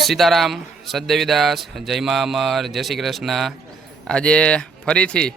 સીતારામ સદદેવીદાસ જય મા અમર, જય શ્રી કૃષ્ણ. આજે ફરીથી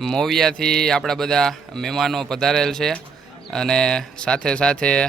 મોવિયાથી આપણા બધા મહેમાનો પધારેલ છે અને સાથે સાથે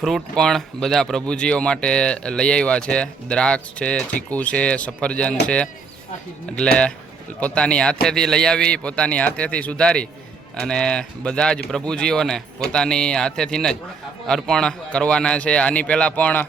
ફ્રૂટ પણ બધા પ્રભુજીઓ માટે લઈ આવ્યા છે. દ્રાક્ષ છે, ચીકુ છે, સફરજન છે. એટલે પોતાની હાથેથી લઈ આવી, પોતાની હાથેથી સુધારી અને બધા જ પ્રભુજીઓને પોતાની હાથેથી જ અર્પણ કરવાના છે. આની પહેલાં પણ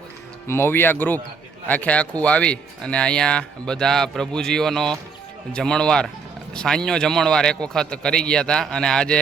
મોવિયા ગ્રુપ આખે આખું આવી અને અહીંયા બધા પ્રભુજીઓનો જમણવાર, સાંજનો જમણવાર એક વખત કરી ગયા હતા અને આજે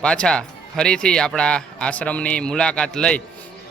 પાછા ફરીથી આપણા આશ્રમની મુલાકાત લઈ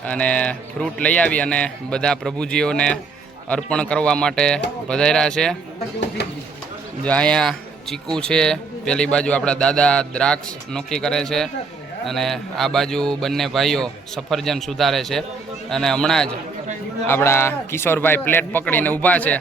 અને ફ્રૂટ લઈ આવી અને બધા પ્રભુજીઓને અર્પણ કરવા માટે પધાર્યા છે. જો અહીંયા ચીકુ છે, પેલી બાજુ આપણા દાદા દ્રાક્ષ નોખી કરે છે અને આ બાજુ બંને ભાઈઓ સફરજન સુધારે છે અને હમણાં જ આપણા કિશોરભાઈ પ્લેટ પકડીને ઊભા છે.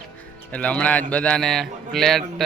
એટલે હમણાં જ બધાને પ્લેટ,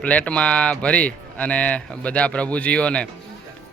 પ્લેટમાં ભરી અને બધા પ્રભુજીઓને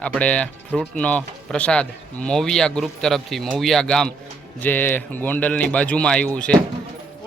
આપણે ફ્રૂટનો પ્રસાદ મોવિયા ગ્રુપ તરફથી, મોવિયા ગામ જે ગોંડલની બાજુમાં આવ્યું છે.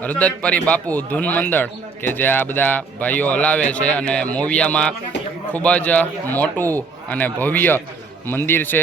હરદતપરી બાપુ ધૂન મંડળ કે જે આ બધા ભાઈઓ હલાવે છે અને મોવિયામાં ખૂબ જ મોટું અને ભવ્ય મંદિર છે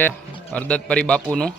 હરદતપરી બાપુનું.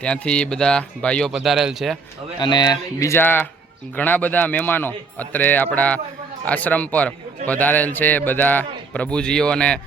ત્યાંથી બધા ભાઈઓ પધારેલ છે. અને બીજા ઘણા બધા મહેમાનો અત્રે આપણા આશ્રમ પર પધારેલ છે. બધા પ્રભુજીઓને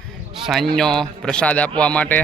સાંજનો પ્રસાદ આપવા માટે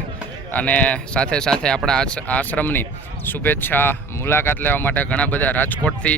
અને સાથે સાથે આપણા આશ- આશ્રમની શુભેચ્છા મુલાકાત લેવા માટે ઘણા બધા રાજકોટથી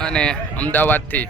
અને અમદાવાદથી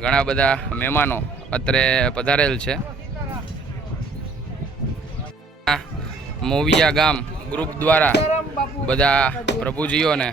ઘણા બધા મહેમાનો અત્રે પધારેલ છે. મોવિયા ગામ ગ્રુપ દ્વારા બધા પ્રભુજીઓને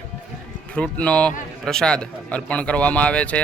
ફ્રૂટનો પ્રસાદ અર્પણ કરવામાં આવે છે.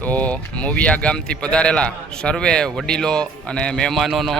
તો મોવિયા ગામથી પધારેલા સર્વે વડીલો અને મહેમાનોનો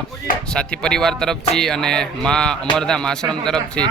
સાથી પરિવાર તરફથી અને મા અમરધામ આશ્રમ તરફથી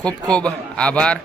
ખૂબ ખૂબ આભાર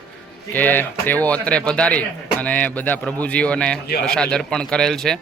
કે તેઓ અત્રે પધારી અને બધા પ્રભુજીઓને પ્રસાદ અર્પણ કરેલ છે.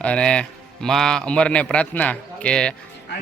અને મા અમરને પ્રાર્થના કે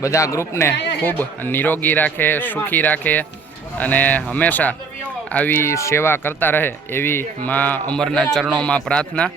બધા ગ્રુપને ખૂબ નિરોગી રાખે, સુખી રાખે અને હંમેશા આવી સેવા કરતા રહે એવી મા અમરના ચરણોમાં પ્રાર્થના.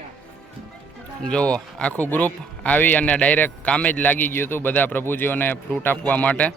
જો આખું ગ્રુપ આવી અને ડાયરેક્ટ કામે જ લાગી ગયું હતું બધા પ્રભુજીઓને ફ્રૂટ આપવા માટે.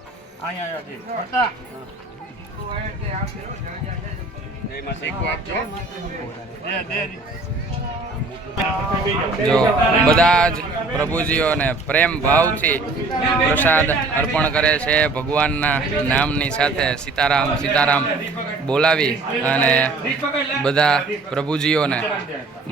જો બધા જ પ્રભુજીઓને પ્રેમ ભાવથી પ્રસાદ અર્પણ કરે છે. ભગવાનના નામની સાથે સીતારામ સીતારામ બોલાવી અને બધા પ્રભુજીઓને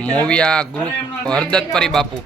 મોવિયા ગ્રુપ હરદતપરી બાપુ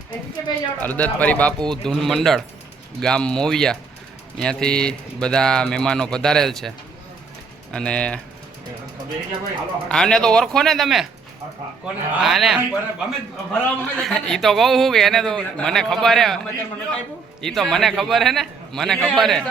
હરદતપરી બાપુ ધૂન મંડળ, ગામ મોવિયા, ત્યાંથી બધા મહેમાનો પધારેલ છે. અને આને તો ઓળખો ને તમે? ઈ તો કહું છું કે એને તો મને ખબર હે. ઈ તો મને ખબર હે ને? મને ખબર હે.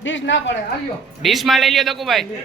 ડીશ ના પડે આલ્યો. ડીશમાં લઈ લ્યો દકુભાઈ.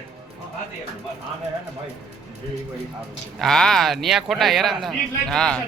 હા નિયા ખોટા હેરાન હા.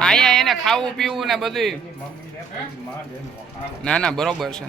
અહીંયા એને ખાવું પીવું ને બધું ના ના બરોબર છે.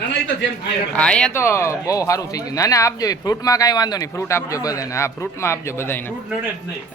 અહીંયા તો બહુ સારું થઈ ગયું. ના ના આપજો ફ્રૂટમાં કાંઈ વાંધો નહીં. ફ્રૂટ આપજો બધાને. હા ફ્રૂટમાં આપજો બધાને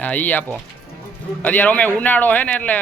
હા એ આપો. અત્યારે અમે ઉનાળો છે ને એટલે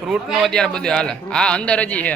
ફ્રૂટનો અત્યારે બધું હાલે. હા અંદર હજી છે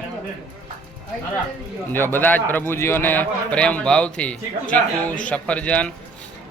જો બધા જ પ્રભુજીઓને પ્રેમ ભાવથી ચીકુ સફરજન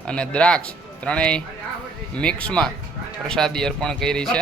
અને દ્રાક્ષ ત્રણેય મિક્સમાં પ્રસાદી અર્પણ કરી છે.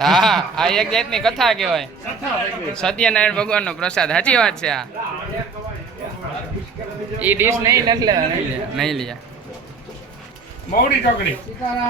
હા આ એક જાતની કથા કહેવાય. સત્યનારાયણ ભગવાનનો પ્રસાદ. સાચી વાત છે આ. ઈ ડીશ નહીં નથી લેવા નહીં લે નહીં લે. મવડી ચોકડી.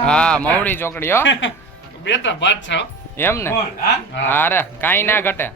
હા મવડી ચોકડી હો. બે તો ભાત છો એમ ને? અરે કાંઈ ના ઘટે.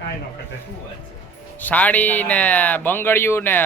સાડી ને બંગડિયું ને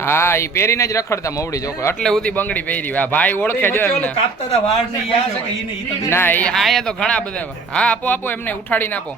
હા ઈ પહેરીને જ રખડતા મવડી ચોકડી. એટલે સુધી બંગડી પહેરી આ ભાઈ ઓળખે જો ને એ આયા તો ઘણા બધા હા આપો આપો એમને ઉઠાડીને આપો.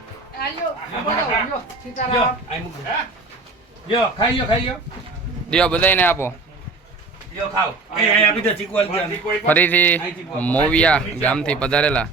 દિયો બધાને આપો. એ ફરીથી મોવિયા ગામથી પધારેલા.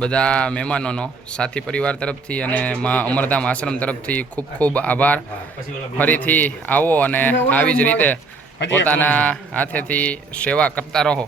બધા મહેમાનોનો સાથી પરિવાર તરફથી અને મા અમરધામ આશ્રમ તરફથી ખૂબ ખૂબ આભાર. ફરીથી આવો અને આવી જ રીતે પોતાના હાથેથી સેવા કરતા રહો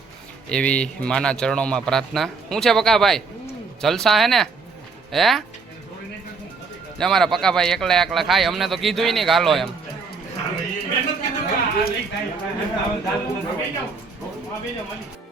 એવી માના ચરણોમાં પ્રાર્થના. શું છે બકા ભાઈ જલસા હે ને? હે? અમારા પક્કાભાઈ એકલા એકલા ખાય. અમને તો કીધું નહીં હાલો એમ. મેં